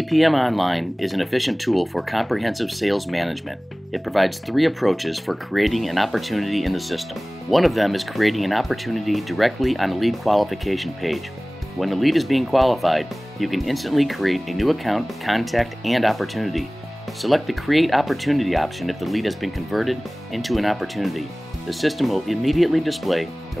BPM Online is an efficient tool for comprehensive sales management. It provides three approaches for creating an opportunity in the system. One of them is creating an opportunity directly on a lead qualification page. When a lead is being qualified, you can instantly create a new account, contact, and opportunity. Select the Create Opportunity option if the lead has been converted into an opportunity. The system will immediately display a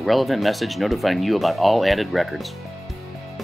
relevant message notifying you about all added records.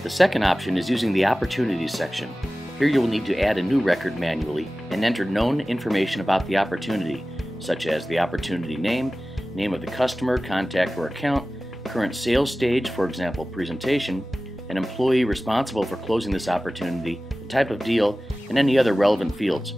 The second option is using the Opportunities section. Here you will need to add a new record manually and enter known information about the opportunity, such as the opportunity name, name of the customer, contact, or account, current sales stage, for example, presentation, an employee responsible for closing this opportunity, the type of deal, and any other relevant fields.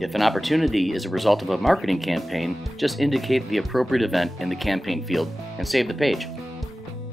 If an opportunity is a result of a marketing campaign, just indicate the appropriate event in the campaign field and save the page.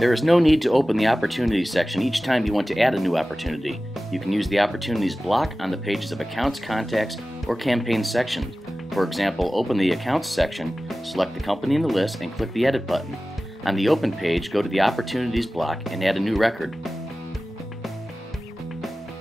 There is no need to open the Opportunities section each time you want to add a new opportunity. You can use the Opportunities block on the pages of Accounts, Contacts, or Campaign sections. For example, open the Accounts section, select the company in the list, and click the Edit button. On the Open page, go to the Opportunities block and add a new record.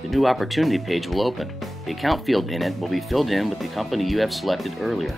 The new Opportunity page will open. The account field in it will be filled in with the company you have selected earlier.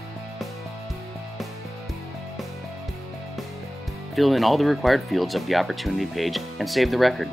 Fill in all the required fields of the opportunity page and save the record.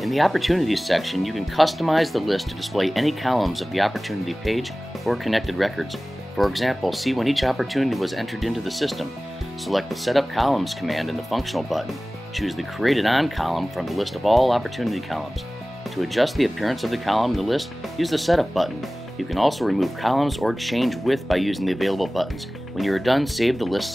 In the Opportunities section, you can customize the list to display any columns of the opportunity page or connected records. For example, see when each opportunity was entered into the system. Select the Setup Columns command in the Functional button. Choose the Created On column from the list of all opportunity columns. To adjust the appearance of the column in the list, use the Setup button. You can also remove columns or change width by using the available buttons. When you are done, save the list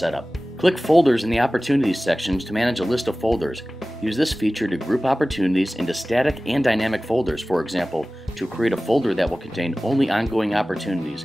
setup. Click Folders in the Opportunities sections to manage a list of folders. Use this feature to group opportunities into static and dynamic folders, for example, to create a folder that will contain only ongoing opportunities.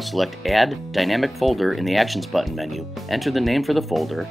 Select Add Dynamic Folder in the Actions button menu, enter the name for the folder,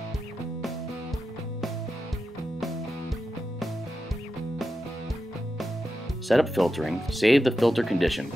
set up filtering, save the filter condition.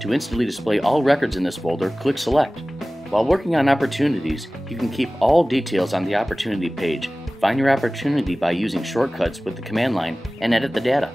To instantly display all records in this folder, click Select. While working on opportunities, you can keep all details on the opportunity page. Find your opportunity by using shortcuts with the command line and edit the data.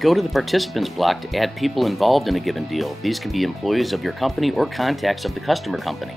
Go to the Participants block to add people involved in a given deal. These can be employees of your company or contacts of the customer company.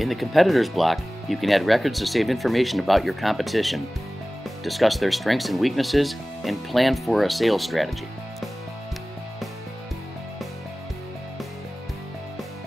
In the Competitors block, you can add records to save information about your competition, discuss their strengths and weaknesses, and plan for a sales strategy.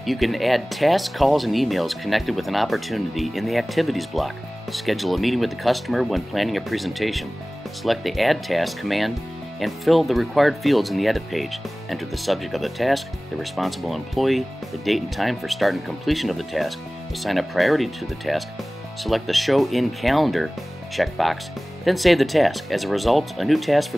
You can add tasks, calls, and emails connected with an opportunity in the Activities block. Schedule a meeting with the customer when planning a presentation. Select the Add Task command and fill the required fields in the Edit page. Enter the subject of the task, the responsible employee, the date and time for start and completion of the task, assign a priority to the task, select the Show in Calendar checkbox, then save the task. As a result, a new task for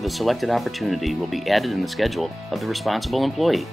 the selected opportunity will be added in the schedule of the responsible employee.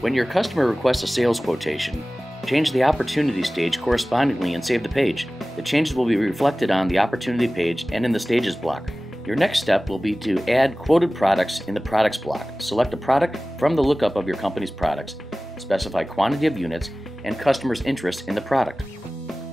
When your customer requests a sales quotation, change the opportunity stage correspondingly and save the page. The changes will be reflected on the opportunity page and in the stages block. Your next step will be to add quoted products in the products block. Select a product from the lookup of your company's products, specify quantity of units, and customer's interest in the product.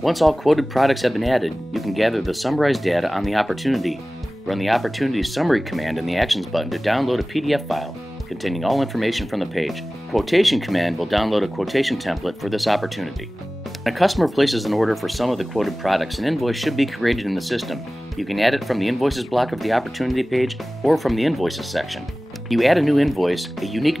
Once all quoted products have been added, you can gather the summarized data on the opportunity. Run the Opportunity Summary command in the Actions button to download a PDF file containing all information from the page. Quotation command will download a quotation template for this opportunity. When a customer places an order for some of the quoted products, an invoice should be created in the system. You can add it from the Invoices block of the Opportunity page or from the Invoices section. You add a new invoice, a unique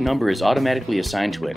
number is automatically assigned to it.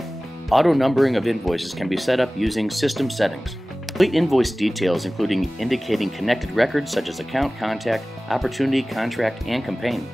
Auto numbering of invoices can be set up using System Settings. Complete invoice details including indicating connected records such as account, contact, opportunity, contract, and campaign.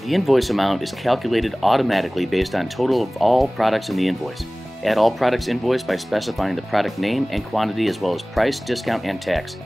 The invoice amount is calculated automatically based on total of all products in the invoice. Add all products invoice by specifying the product name and quantity as well as price, discount, and tax.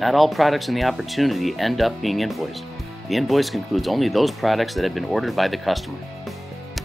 Not all products in the opportunity end up being invoiced. The invoice includes only those products that have been ordered by the customer.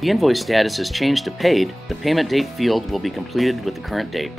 The invoice status is changed to paid, the payment date field will be completed with the current date.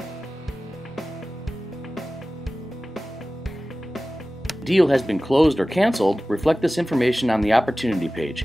deal has been closed or canceled, reflect this information on the opportunity page.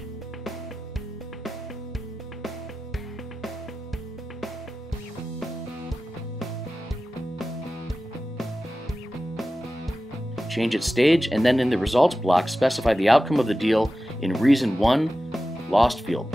Change its stage, and then in the results block, specify the outcome of the deal in Reason 1 Lost field.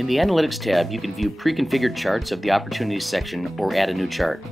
In the Analytics tab, you can view pre-configured charts of the Opportunities section or add a new chart.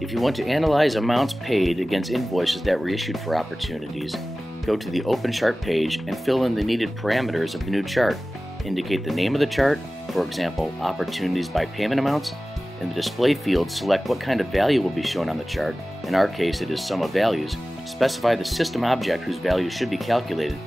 If you want to analyze amounts paid against invoices that were issued for opportunities, go to the Open Chart page and fill in the needed parameters of the new chart. Indicate the name of the chart, for example, Opportunities by Payment Amounts, in the display field, select what kind of value will be shown on the chart. In our case, it is sum of values. Specify the system object whose value should be calculated.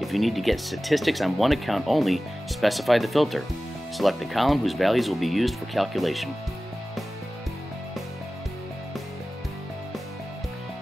If you need to get statistics on one account only, specify the filter. Select the column whose values will be used for calculation.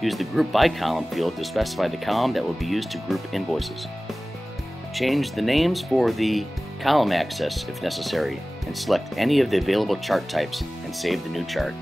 Use the Group By Column field to specify the column that will be used to group invoices. Change the names for the column access if necessary, and select any of the available chart types and save the new chart.